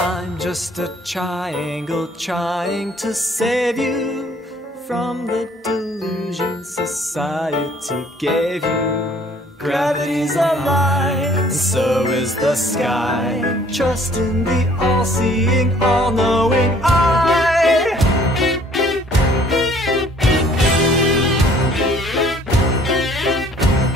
I'm just a triangle trying to save you from the delusion society gave you. Gravity's a lie, and so is the sky. Trust in the all seeing, all knowing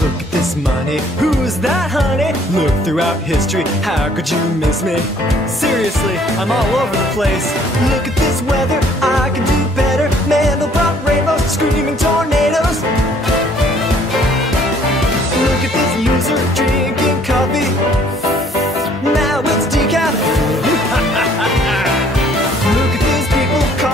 Look at this money. Who's that, honey? Look throughout history. How could you miss me? Seriously, I'm all over the place. Look at this weather.